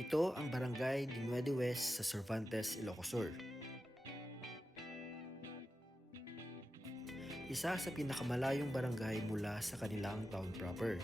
Ito ang barangay Dinuede West sa Cervantes, Ilocos Sur. Isa sa pinakamalayong barangay mula sa kanilang town proper.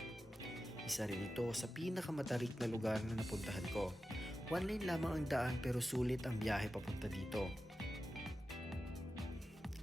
Isa rin ito sa pinakamatarik na lugar na napuntahan ko. One lane lamang ang daan pero sulit ang biyahe papunta dito.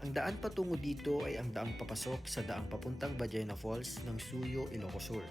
Ang daan patungo dito ay ang daang papasok sa daang papuntang Bajena Falls ng Suyo, Ilocos Sur.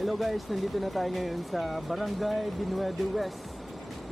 Hello guys, nandito na tayo ngayon sa Barangay Binuede West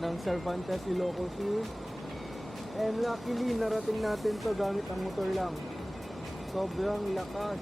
ng Cervantes, Ilocos Sur. And luckily, narating natin to gamit ang motor lang. Sobrang lakas.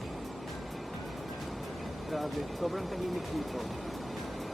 Grabe, sobrang tahimik dito.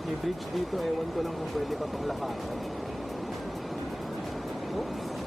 May bridge dito, ewan ko lang kung pwede pa pang lakatan. Oops!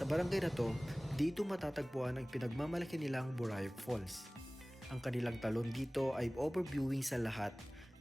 Sa barangay na to, dito matatagpuan ang pinagmamalaki nilang Borayog Falls. Ang kanilang talon dito ay overviewing sa lahat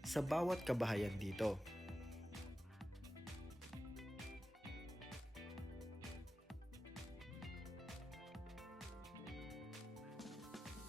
sa bawat kabahayan dito.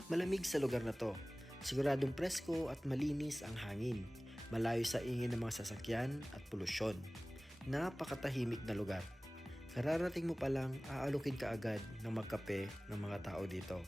Malamig sa lugar na to. Siguradong presko at malinis ang hangin. Malayo sa ingin ng mga sasakyan at polusyon. Napakatahimik na lugar. Kararating mo pa lang, aalukin ka agad ng magkape ng mga tao dito.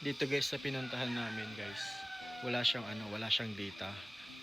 Dito guys sa pinuntahan namin guys, wala siyang ano, wala siyang data.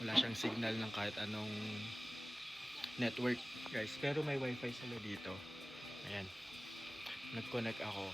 Wala siyang signal ng kahit anong network guys. Pero may wifi sila dito. Ayan. Nag-connect ako.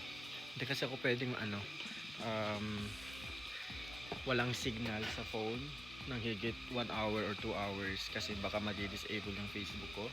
Hindi kasi ako pwedeng ano, um, walang signal sa phone ng higit 1 hour or 2 hours kasi baka madi-disable yung Facebook ko.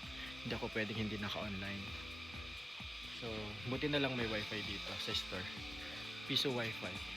Hindi ako pwedeng hindi naka-online. So, buti na lang may wifi dito sa store. Piso wifi.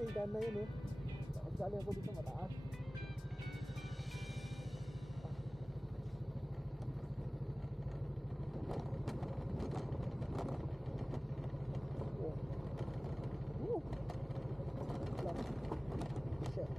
Yung daan na yun eh. Kasali ako dito mataas. Oh. Woo! Lang. Shit.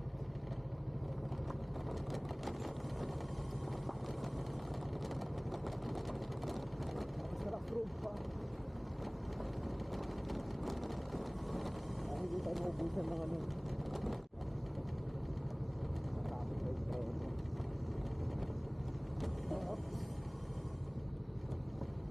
Sarap road pa. Ay, hindi tayo maubusan ng ano. Matapos na yung tren. Oops.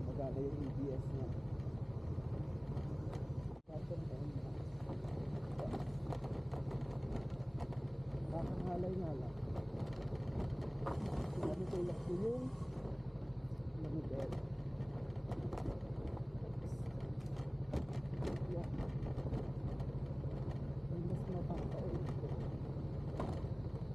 Magana yung EBS niya. Kakanghalay nga lang. Sinabi tulak ko yung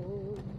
go.